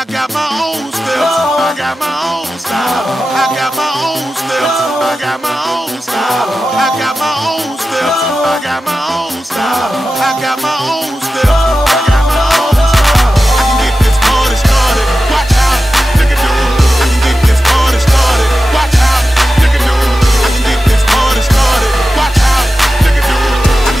I got my own steps. I got my own style. I got my own steps. I got my own style. I got my own steps. I got my own style.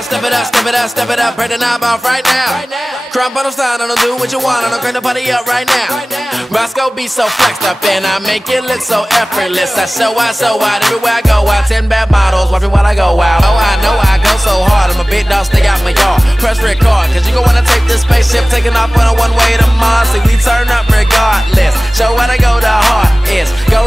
Do. Step it up, step it up, step it up. Break the knob off right now. Crump on the sign, I don't do what you want, I don't crank the party up right now. Roscoe be so flexed up and I make it look so effortless. I show out so wide everywhere I go out. Ten bad models, watch me while I go out. Oh, I know I go so hard, I'm a big dog, stick out my yard. Press record, cause you gon' wanna take this spaceship, taking off on a one way to Mars. See, we turn up regardless. Show how to go the heart is. Go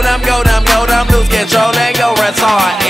dumb, go dumb, go dumb, lose control and go retarded.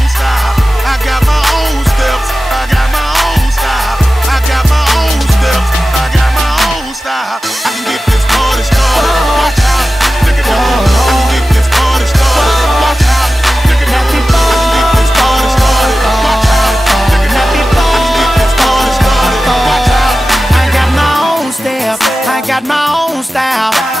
got my own style.